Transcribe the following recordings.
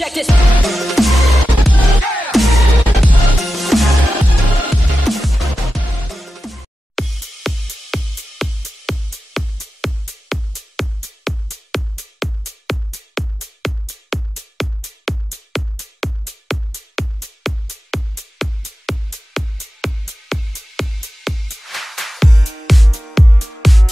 Check this.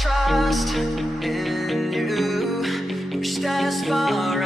trust in you, reached as far